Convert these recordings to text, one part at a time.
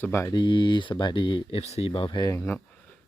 สบายดีสบายดี FC เบาแพงเนาะ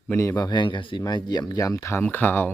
มื้อนี้เบาแพงก็สิมาเยี่ยมยามถามข่าว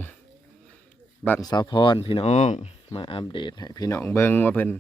บ้านสาวพรพี่น้องมาอัปเดตให้พี่น้องเบิ่งว่าเพิ่น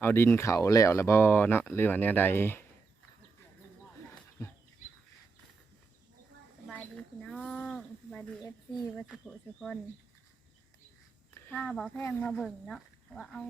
เอาดินเขาแล้วละบ่เนาะหรือว่าแนวใดสบายดีพี่น้องสบายดีเอฟซีวัสุขุสุกคนข้าบอกแพงมาเบิ่งเนาะว่าเอา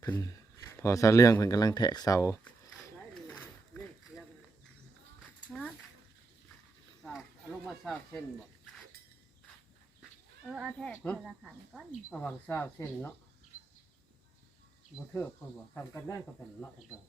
เพิ่นพอซะเรื่องเพิ่นกำลังแทกเสา ฮะ สาว เอาลงมาสาวเส้นบ่เออเอาแทะแต่ละขันก้อนระหว่างสาวเส้นเนาะบ่เทือกคนบ่ทำกันได้ก็เป็นเนาะจัง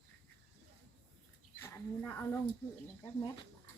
อันนี้เราเอาลงผืนจักเม็ดบาน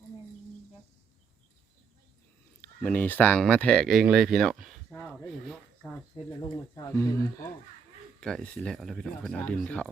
อันนี้เด็กมื้อนี้สั่งมาแทกเองเลยพี่น้องสาวได้อีกเนาะสาวเส้นแล้วลงมาสาวเส้นอืมก็ใกล้สิแล้วแล้วพี่น้องเพิ่นเอาดินเขา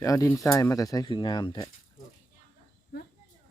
ไปเอาดินทรายมาแต่ใช้คืองามแท้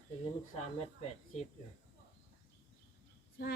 เป็นยังสามเมตรแปดสิบอยู่ใช่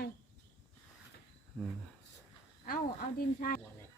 อืมเอาเอาดินใช่หัวเนี่ย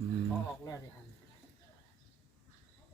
อืมพอออกแล้วดิฮัน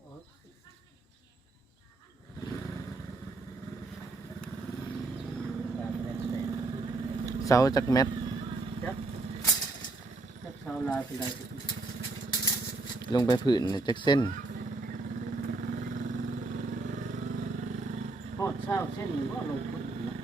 โอ้ยสามเมตรแปดเสาจักแมตรจักจักสาวลายเป็นไรสิลงไปผืนน่ะจักเส้น อดสาวเส้นบ่ลงพุ่นเนาะ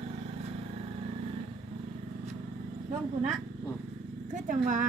ลงคุณนะอืมคือจังหวะ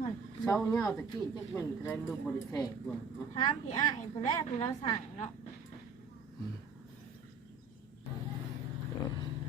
นั่นเช้าเงาตะกี้จักเป็นใครลูกบริแทกด้วยเนาะถามพี่อ้ายผู้แรกผู้เราสั่งเนาะ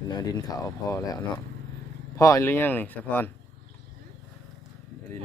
เนาดินเขาวพอแล้วเนาะพ่อหรือยังนี่สะพอนดิน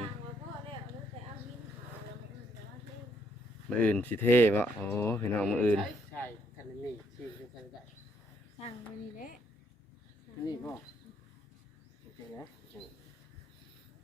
มืออื่นสิเท่ปะโอ้พี่น้องมืออื่น ใช่ใช่คันนี้ชีพคันได้สั่งไปนี่แหละนี่บ่โอเคนะ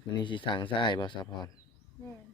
มันนี่สิสั่งซ้ายบ่สะพอนแม่น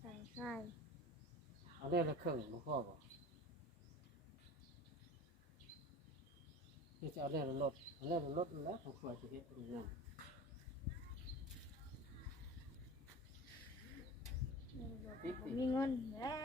ใส่ใส่เอาได้ละครึ่งบ่พอบ่นี่จะเอาได้ละลดเอาได้ละลดแล้วผมควรจะเฮ็ดเป็นยัง มีเงินและ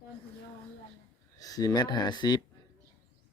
ตอนที่รอเรือนน่ะสี่เมตรห้าสิบ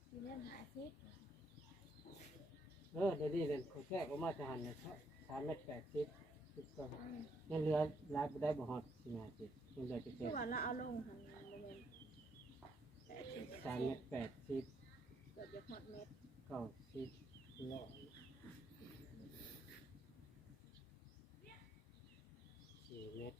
ที่เล่นหาซิปเออเดี๋ยวนี้เดี๋ยวเขาแทรกออกมาจะหันเนี่ยสามเมตรแปดสิบสิบก็ยังเหลือลายบ่ได้บ่ฮอดสิมาสิยังเหลือจะคืแค่อว่าเราเอาลงทำงานไปเลยสามเมตรแปดสิบเกือบจะหมดเม็ดเก้าสิบร้อย สี่เมตร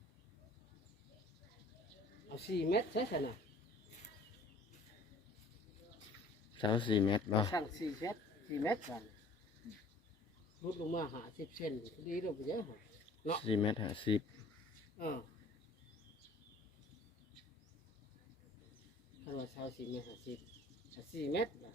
เอาสี่เมตรใช่ไหมเสาสี่เมตรบ่ช่างสี่เมตรสี่เมตรกันรุดลงมาหาสิบเซนดีลงไปเยอะเหรอเนาะสี่เมตรห้าสิบเออถ้าว่าเช่าสี่เมตรหาสิบอะสี่เมตรกัน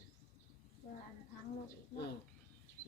เพื่ออันทั้งลงอีกเอเนาะ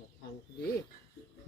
อทางดี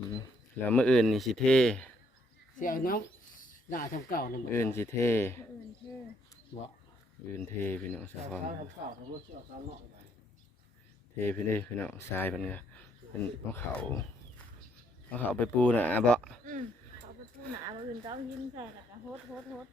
อืมแล้วมืออื่นนี่สิเท่เสียน้ำ หน้าทำเก่านั่นมืบ่ออื่นสิเท่ผู้อื่นเท่บ่มืออื่นเท่พี่น้องสะเจ้าพอนข้าวทำเก่าทำว่าเชื่อข้าวเนาะเท่พี่นี่พี่น้องทรายเป็นไงเป็นเอาเขาเอาเขาไปปูน่ะบ่อืมเขาไปผู้หนาผู้อื่นจะเอาหินใส่แล้วก็โฮดโฮดโฮด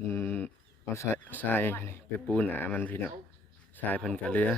อืมเอาทรายทรายนี่ไปปูหนามันพี่น้องทรายเพิ่นก็เหลือ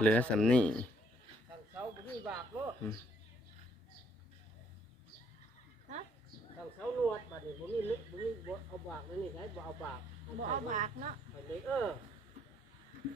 เหลือสำนี่ ทางเสาบ่มีบากโลด ฮะทางเสาหนวดบัดนี้บ่มีลึกบ่มีบ่เอาบากเลยนี่ใช้บ่เอาบากบ่เอาบากเนาะอันนี้เออ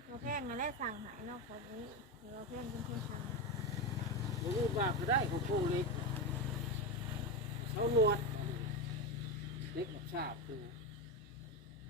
เราแพงนั่นแหละสั่งหายเนาะคนนี้เราแพงเป็นคนสั่งบ่มีบากก็ได้ของโคงเล็กเสาหนวดเล็กแบบชาบคือ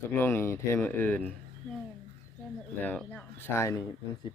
ตกลงนี่เท่มืออื่น แม่นแค่มืออื่นแล้ว พี่เนาะทรายนี่เพิ่งสิ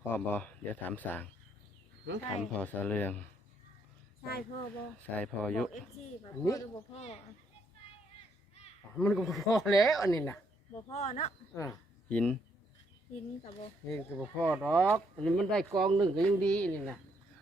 พ่อบอเดี๋ยวถามสางใช่ถามพอซะเรื่อง ใช่พ่อบ่ทรายพอบอกยุเอฟซีแบบพ่อหรือบ่พ่อมันก็บ่พอแล้วอันนี้น่ะบ่พ่อเนาะอ่าหิน หินกับบ่นี่ก็บ่พอดอกอันนี้มันได้กองหนึ่งก็ยังดีอันนี่น่ะ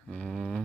อ๋อ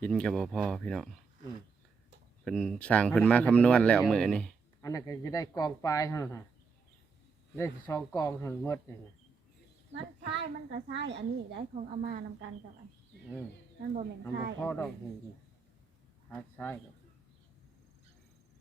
หินกับบพ่อพี่น้องอืมเป็นสร้างเพิ่นมาคำนวณแล้วมือนี่อันนั้นก็จะได้กองปลายเท่านั้นน่ะได้สองกองเท่านั้นหมดนี่น่ะ มันใช่มันก็ใช่อันนี้ได้ของเอามานำกันกับอันอืมมันบ่แม่นเอาใช่บ่พ่อดอกหินหาใช่ก็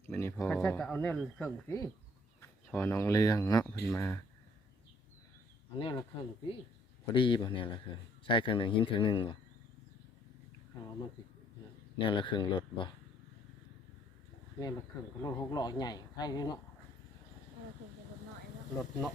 มื้อนี้พอถ้าใช่ก็เอาเนี่ยเครื่องสิพอน้องเรื่องเนาะเพิ่นมา เอาเนี่ยละเครื่องสิพอดีบ่เนี่ยละเครื่องใช่เครื่องหนึงหินเครื่องหนึงบ่เอามาสิเนี่ยละเครื่องรถบ่เนี่ยละเครื่องก็รถหกล้อใหญ่ใช่นี่เนาะเออถึงจะลดหน่อยเนาะรถเนาะ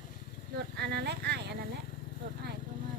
รถอันนั้นแหละอ้ายอันนั้นแหละ รถอ้ายก็มา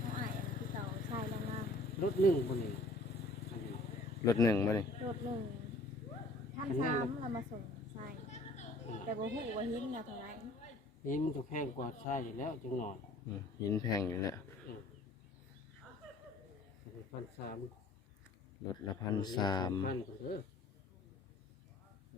เอาอ้ายอันที่เก่าใช่แล้วงามรถหนึ่งบนนี้อันนี้รถหนึ่งบ่นี่รถหนึ่งท่านซ้ำเรามาส่งใช่แต่บ่ฮู้ว่าหินเนี่ยเท่าไหร่นี่มันจะแพงกว่าใช่อยู่แล้วจังหน่อยอืมหินแพงอยู่แล้วพันสามรถละพันสามพันเด้อ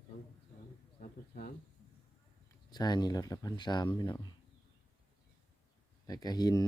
สามสามสามพันสามใช่นี่รถละพันสามพี่น้อง แล้วก็หิน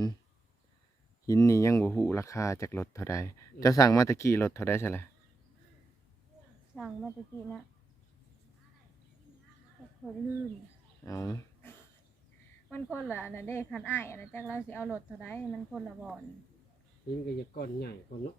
หินนี่ยังบ่ฮู้ราคาจากรถเท่าใดจะสั่งมาตะกี้รถเท่าใดใช่ไหมสั่งมาตะกี้นะคนลืมเอามันคนละอันนั้นเด้คันอ้ายอันนั้นจักเราสิเอารถเท่าใดมันคนละบ่อน หินก็จะก้อนใหญ่คนเนาะ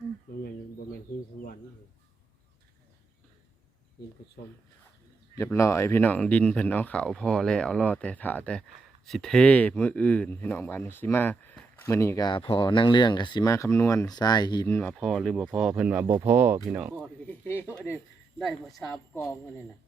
อืม มันยังบ่แม่นหินสวรรค์นะหินกระชมเรียบร้อยพี่น้องดินเพิ่นเอาเขาพอแล้วรอแต่ถาแต่ สิเทมื้ออื่นพี่น้องบ้านนี้สิมามื้อนี้ก็พอนั่งเรื่องก็สิมาคำนวณทรายหินว่าพอหรือบ่พอเพิ่นว่าบ่พอพี่น้องโอ้ยอันนี้ได้มาชาบกองอันนี้นะ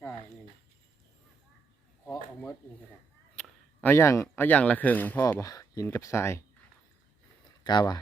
ใช่นี่นะเคาะเอาหมดนี่ก็ได้เอาอย่างเอาอย่างละครึ่งพ่อบ่หินกับทรายกาว่า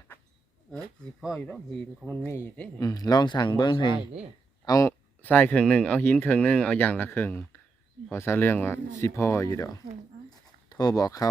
เออสิพ่ออยู่แล้วหินของมันมีอยู่เด้อืมลองสั่งเบิ่งให้ใช่เด้เอาทรายครึ่งหนึงเอาหินครึ่งหนึงเอาอย่างละครึ่ง พอซะเรื่องว่าสิพออยู่เพิ่นเอาโทรบอกเขา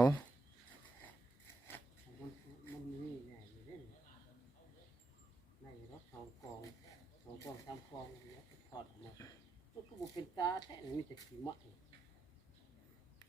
มันมันมีใหญ่อยู่เด้องกองสอกองสามกองแล้วถอดออกมามันก็บ่เป็นตาแท้มีแต่ขี้มะ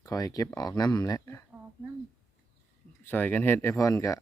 คอยเก็บออกน้ำและเก็บออกน้ำซอยกันเฮ็ดไอพอนก็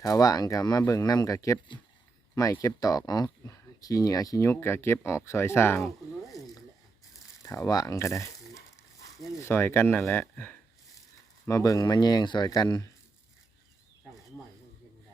ถ้าว่างก็มาเบิ่งน้ำก็เก็บไม้เก็บตอกอ๋อขี้เหงื่อขี้ยุกก็เก็บออกซอยสร้าง ถ้าว่างก็ได้ซอยกันนั่นแหละ มาเบิ่งมาแย่งซอยกันสั่งเอาใหม่มันเป็นไร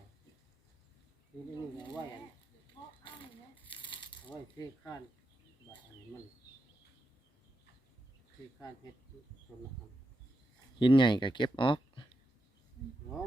นี่ข้านบอันนี้มันเทข้านเฮ็ดส่วนละอันหินใหญ่ก็เก็บออกเนาะ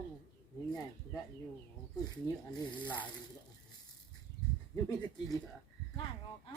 นี่ไงได้อยู่ของเพิ่งกินเยอะอันนี้มันหลายอยู่แล้วยังไม่ได้กินเยอะล้างออกเอ้า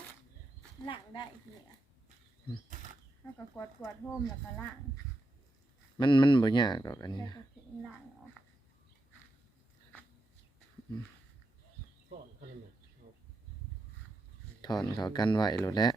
ล้างได้ทีอะ แล้วก็กวาดกวาดโฮมแล้วก็ล้างมันมันบ่ยากดอกอันนี้แล้วนะก็ถึงล้างออกสอนเขาเลยเนี่ยถอนเขากันไว้โลดแล้ว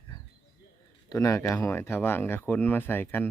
ตัวหน้าก็หอยถ้าว่างก็ค้นมาใส่กัน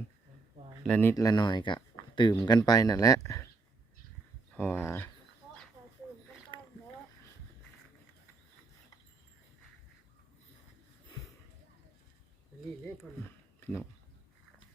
ละนิดละหน่อยก็ตื่มกันไปนั่นแหละเพราะว่า นี่เล็กคนพี่น้อง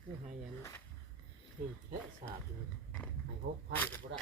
นี่ให้อันนี่แค่สาบเลยให้หกพันก็บ่ได้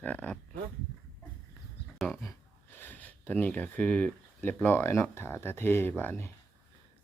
ครับเนาะเนาะตอนนี้ก็คือเรียบร้อยเนาะถาแตะเทบานนี้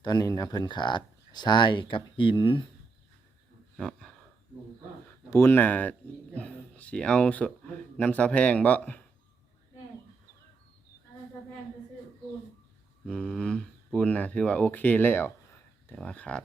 ตอนนี้นะเพิ่นขาดทรายกับหินเนาะปูนน่ะสิเอาส่วนน้ำซาแพงบ่แม่อันนั้นจะแพงไปซื้อปูนอืม ปูนนะถือว่าโอเคแล้ว แต่ว่าขาด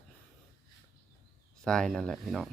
ทรายนั่นแหละพี่น้อง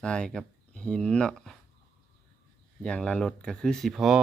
ทรายกับหินเนาะอย่างละรถก็คือสิพอ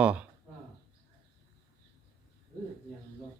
เอออย่างเนาะ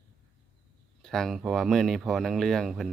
ช่างเพราะว่าเมื่อนี้พอนังเรื่องเพิ่น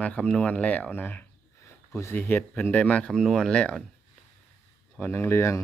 มาคำนวณแล้วนะผู้สิเฮ็ดเพิ่นได้มาคำนวณแล้ว พอนังเรื่อง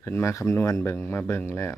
เพิ่นมาคำนวณเบิ่งมาเบิ่งแล้ว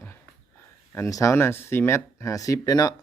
อันเสาน่ะ4เมตร50เด้เนาะ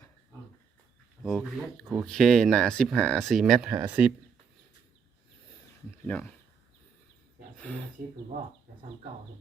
โอโอเคหนา15 4เมตร50พี่น้องจะซื้อมาชิปหรือว่าจะทำเก่าเห็น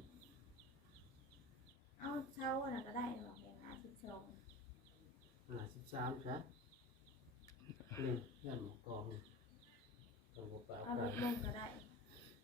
เอาเช้าอันนั้นก็ได้หรอกอย่างนั้นสิบสองอ่าสิบสามใช่นี่เงื่อนหมอกองต้องบอกไปเอาเอาลไปดลงก็ได้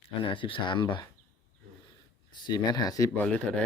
เอาหนา13บ่4เมตร50บ่หรือเท่าใด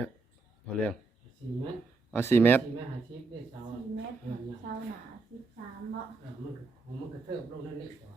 พอเรื่องสี่เมตร เอา4เมตร สี่เมตรหาชิปได้เสาสี่เมตรเช้าหนาสิบสามเนาะเออมันก็ของมันก็เทิบลงนั่นนี่ก่อน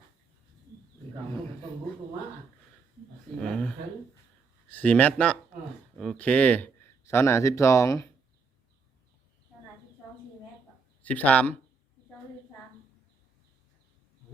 อีกอย่างมันก็ต้องรุดลงมาสี่เมตรถึง4เมตรเนาะ เออโอเคเสาหนาสิบสองขนาดที่สองสี่เมตรกับสิบสามที่สองสิบสาม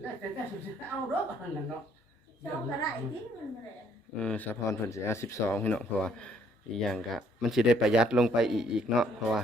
แล้วแต่จะเอารถอันนั้นเนาะสองก็ได้ที่มันก็ได้เออสะพอนเพิ่นสิเอาสิบสองพี่น้องเพราะว่า อีกอย่างก็มันสิได้ประหยัดลงไปอีกอีกเนาะเพราะว่า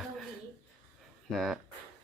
นะ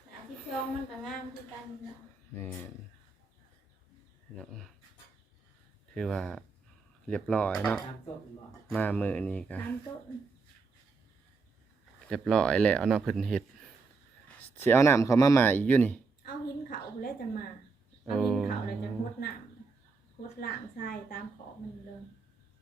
หนาที่สองมันก็งามคือกันเนาะแม่นพี่น้องถือว่าเรียบร้อยเนาะตามต้นบ่มามือนี้ก็ตามต้นเรียบร้อยแล้วเนาะเพิ่นเฮ็ดสิเอาน้ำเขามาใหม่อีกอยู่นี่ เอาหินเขาแล้วจังมา เอาหินเขาแล้วจะพดน้ำพดล่างทรายตามขอบมันเลย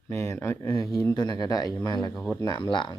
แม่นเอาเออหินตัวนั้นก็ได้มาแล้วก็หดน้ำล้าง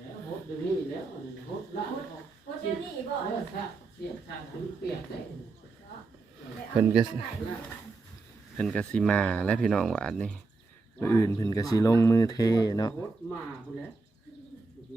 แล้วโหดเดี๋ยวนี้แล้วอันนี้โหดละพดเดี๋ยวนี้บ่เออถ้าเสียชาติมันเปียกได้เพิ่นก็เพิ่นก็สิมาและพี่น้องว่าอันนี้มื้ออื่นเพิ่นก็สิลงมือเทเนาะโหดมาพุ่นแหล้ว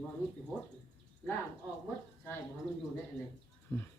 ว่านี่สิโหดล่างออกหมดใช่บ่ให้มันอยู่ในอันนี้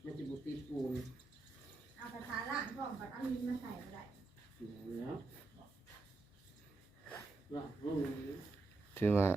มันสิบ่ติดปูนเอากระทะล่างพร้อมกับเอาหินมาใส่ก็ได้แล้วล่างอืม ถือว่า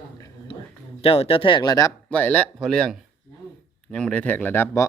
ล่างออกหมดเจ้าเจ้าแทกระดับไว้แล้วพอเรื่อง ยังยังบ่ได้แทกระดับบ่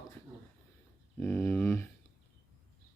อืม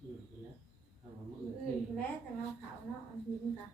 อยู่แล้วเอามาอื่เอื่นนแล้วแต่เอาเขาเนาะเอาหินค่ะ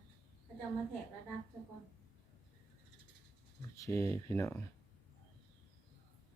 ก็จะมาแถกระดับซะก่อนโอเคพี่น้อง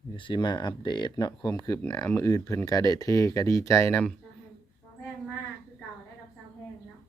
เดี๋ยวสิมาอัปเดตเนาะความคืบหน้ามื้ออื่นเพิ่นก็ได้เทก็ดีใจนํจะให้พอแพงมากคือเก่าได้รับซาวแพงเนาะ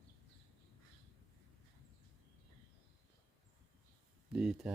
ดีใจ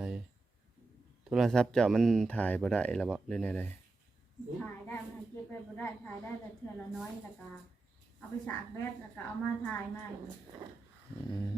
โทรศัพท์เจ้ามันถ่ายบ่ได้แล้วบ่หรือแนวใดถ่ายได้มันเก็บไปบ่ได้ถ่ายได้แต่เทื่อละน้อยแล้วก็เอาไปสากแบตแล้วก็เอามาถ่ายใหม่อืม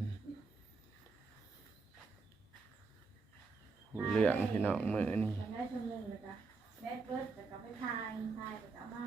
หูเรื่องพี่น้องมื้อนี้ได้ชั่วโมงแล้วก็แบตเบิดแล้วก็ไปถ่ายถ่ายแล้วก็เอามา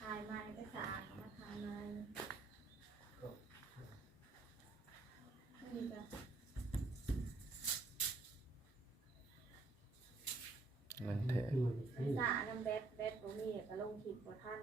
ถ่ายใหม่ไปสากเอามาถ่ายใหม่นี่ก็ ลังแทกไปสากนำแบตแบตบ่มีก็ลงคลิปบ่ทัน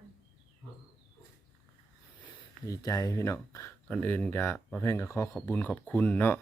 ดีใจพี่น้องก่อนอื่นก็บ่เพ่งก็ขอขอบบุญขอบคุณเนาะ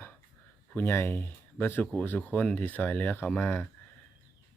ผู้ใหญ่เบิดสุขุสุคนที่ซอยเหลือเขามา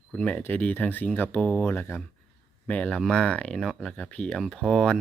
คุณแม่ใจดีทางสิงคโปร์แล้วก็แม่ละไม้เนาะแล้วก็พี่อำพร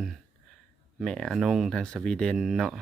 แม่อนงทางสวีเดนเนาะ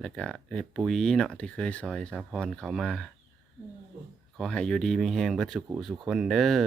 แล้วก็เอ้ยปุ๋ยเนาะที่เคยซอยสาพรเขามาอืม ขอให้อยู่ดีมีแหงเบิดสุขุสุคนเด้อ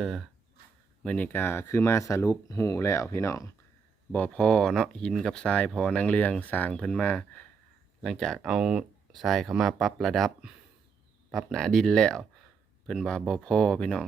มือนี้ก็คือมาสรุปหูแล้วพี่น้องบ่อพอเนาะหินกับทรายพอนางเรืองสางเพิ่นมา หลังจากเอาทรายเข้ามาปรับระดับปรับหนาดินแล้ว เพิ่นว่าบ่อพ่อพี่น้อง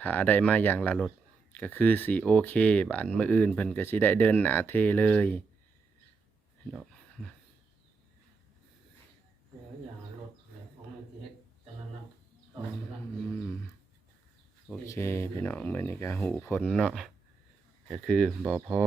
ถ้าได้มาอย่างละลดก็คือสิโอเคบานมื้ออื่นเพิ่นก็สิได้เดินหนาเทเลยพี่น้องเดี๋ยวอย่าลดเลยของมันสิเฮ็ดกำลังนำ ต่อกำลังอืมโอเคพี่น้องมื้อนี้ก็หูผลเนาะก็คือบ่พอ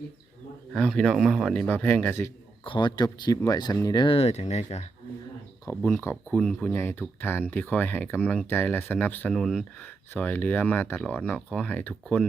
อีกมาอ้าวพี่น้องมาหอดนี่บ่าแพ่งก็สิขอจบคลิปไว้สำนีเด้อจังได๋ก็ทำง่ายขอบุญขอบคุณผู้ใหญ่ทุกท่านที่คอยให้กำลังใจและสนับสนุนซอยเหลือมาตลอดเนาะขอให้ทุกคน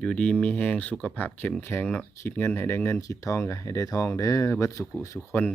อยู่ดีมีแห้งสุขภาพเข้มแข็งเนาะคิดเงินให้ได้เงินคิดทองก็ให้ได้ทองเด้อเบิดสุขุสุขคน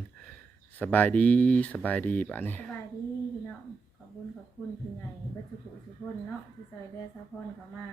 สบายดีสบายดีป่ะนี่สบายดีพี่น้องขอบคุณขอบคุณพี่ใหญ่เบัสุขุสุพนเนาะที่ซอยเรือซาพอนเขามา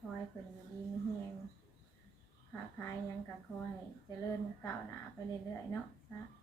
คอยเพิ่นอยู่ดีมีแฮงค้าขายหยังก็คอยเจริญก้าวหน้าไปเรื่อยๆเนาะ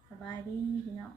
สบายดีพี่น้อง